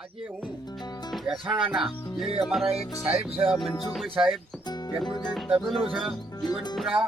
આજે હું મહેસાણાના જે અમારા એક સાહેબ છે, મનસુખભાઈ સાહેબ એમનું જે તબેલો છે, જીવનપુરા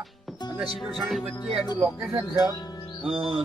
અને સિરોસાણી વચ્ચે એનું લોકેશન છે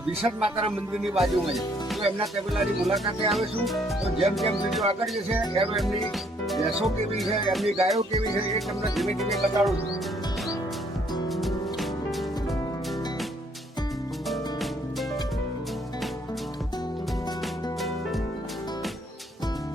વિશદ માતાના મંદિરની બાજુમાં તો એમના તબેલાની મુલાકાતે આવીશું તો જેમ જેમ વીડિયો આગળ જશે, એમ એમની ભેંસો કેવી છે, એમની ગાયો કેવી છે, એ તમને ધીમે ધીમે બતાડું છું.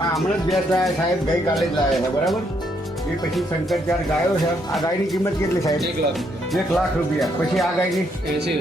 હમણાં જ ભેંસ લાયા સાહેબ ગઈકાલે જ લાવ્યા છે બરાબર? એ પછી શંકરચાર ગાયો છે. આ ગાયની કિંમત કેટલી સાહેબ? એક લાખ એક લાખ રૂપિયા. પછી આ ગાયની? એસી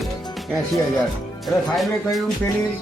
એસી હજાર. એટલે સાહેબે કહ્યું પેલી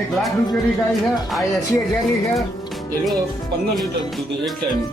એક લાખ રૂપિયાની ગાય છે આ એસી હજારની છે. એટલો પંદર લીટર દૂધ એક ટાઈમ.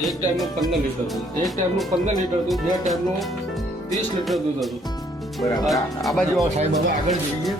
એક ટાઈમનું પંદર લીટર દૂધ. એક ટાઈમનું પંદર લીટર દૂધ બે ટાઈમનું ત્રીસ લીટર દૂધ હતું. બરાબર. આ- બાજુ આવો સાહેબ આગળ જોઈએ.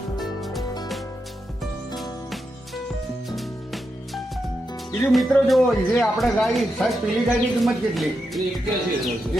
બીજું મિત્રો જો જે આપણે ગાય સાહેબ પેલી ગાયની કિંમત કેટલી?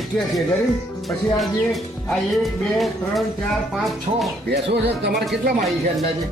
એક્યાસી હજાર. પછી આ જે આ એક બે ત્રણ ચાર પાંચ છ. બેસો છે તમારે કેટલામાં આવી છે અંદાજે?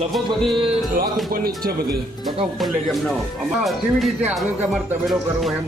લગભગ બધી લાખ ઉપરની છે બધી. બધા ઉપર લઈ એમને. અમારે કેવી રીતે આવ્યો કે અમારે તબેલો કરવો એમ?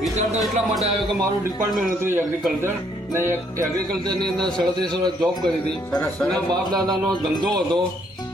વિચાર તો એટલા માટે આવ્યો કે મારું ડિપાર્ટમેન્ટ હતું એગ્રીકલ્ચર ને એગ્રીકલ્ચરની અંદર સડત્રીસ સરસ જોબ કરી હતી. સરસ. અને બાપ દાદાનો ધંધો હતો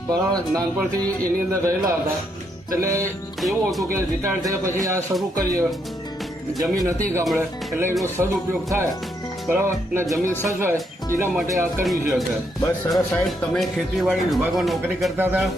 પણ નાનપણથી એની અંદર રહેલા હતા. એટલે એવું હતું કે રિટાયર થયા પછી આ શરૂ કરીએ. જમીન હતી ગામડે, એટલે એનો સદુપયોગ થાય. બરાબર? ને જમીન સચવાય એના માટે આ કર્યું છે અત્યારે. બસ સરસ સાહેબ, તમે ખેતીવાડી વિભાગમાં નોકરી કરતા હતા.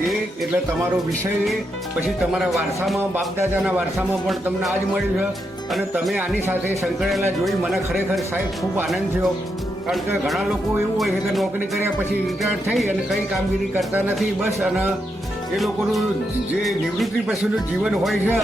એ એટલે તમારો વિષય એ. પછી તમારા વારસામાં, બાપદાદાના વારસામાં પણ તમને આજ મળ્યું છે. અને તમે આની સાથે સંકળાયેલા જોઈ મને ખરેખર સાહેબ ખૂબ આનંદ થયો. કારણ કે ઘણા લોકો એવું હોય છે કે નોકરી કર્યા પછી રિટાયર થઈ અને કંઈ કામગીરી કરતા નથી. બસ અને એ લોકોનું જે નિવૃત્તિ પછીનું જીવન હોય છે,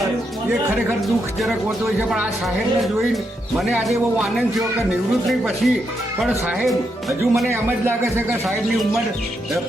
એ ખરેખર દુઃખજનક હોતું હોય છે. પણ આ સાહેબને જોઈને મને આજે બહુ આનંદ થયો કે નિવૃત્તિ પછી પણ સાહેબ, હજુ મને એમ જ લાગે છે કે સાહેબની ઉંમર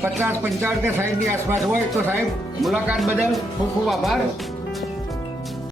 પચાસ પંચાવન કે સાહેબની આસપાસ હોય. તો સાહેબ, મુલાકાત બદલ ખૂબ ખૂબ આભાર.